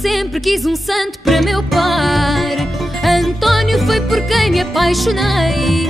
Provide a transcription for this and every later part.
sempre quis um santo para meu par. António foi por quem me apaixonei.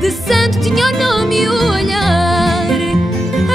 De santo tinha o nome e o olhar.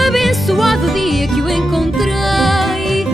Abençoado o dia que o encontrei.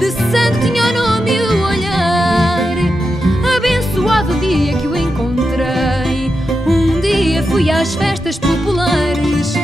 De santo tinha o nome e o olhar. Abençoado o dia que o encontrei. Um dia fui às festas populares.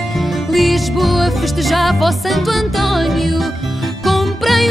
Lisboa festejava o Santo António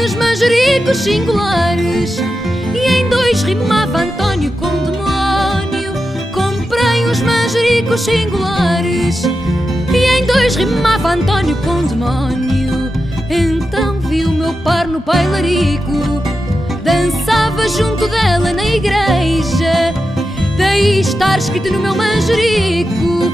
os manjericos singulares. E em dois rimava António com demónio Comprei uns manjericos singulares. E em dois rimava António com demónio Então vi o meu par no bailarico Dançava junto dela na igreja. Daí estar escrito no meu manjerico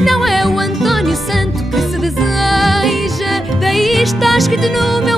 Não é o António Santo que se deseja. Daí está escrito no meu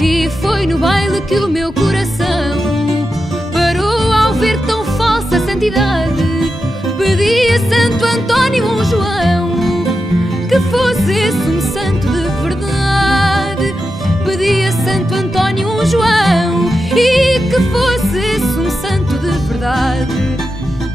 E foi no baile que o meu coração Parou ao ver tão falsa santidade. Pedi a Santo António um João Que fosse esse um santo de verdade. Pedi a Santo António um João E que fosse esse um santo de verdade.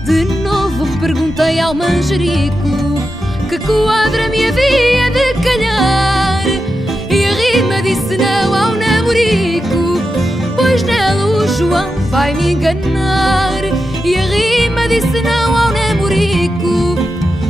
De novo perguntei ao manjerico que quadra me havia vai me enganar E a rima disse não ao namorico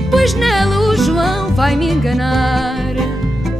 Pois nela o João vai me enganar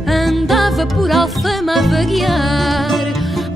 Andava por Alfama a vaguear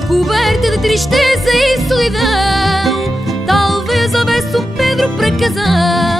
Coberta de tristeza e solidão Talvez houvesse um Pedro para casar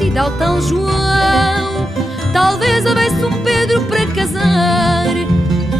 parecida ao tal João. Talvez houvesse um Pedro para casar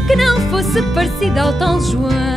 que não fosse parecida ao tal João.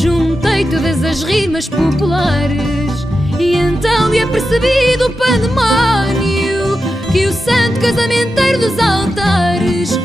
Juntei todas as rimas populares e então me apercebi do pandemónio que o santo casamenteiro dos altares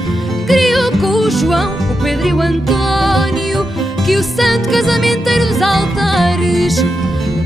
criou com o João, o Pedro e o Antônio. Que o santo casamenteiro dos altares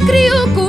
criou com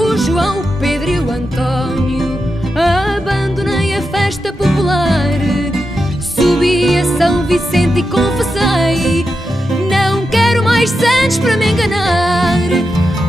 antes para me enganar.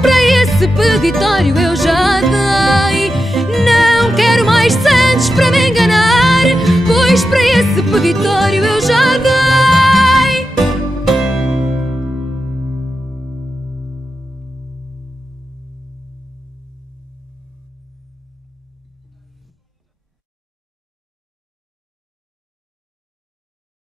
Para esse peditório eu já dei.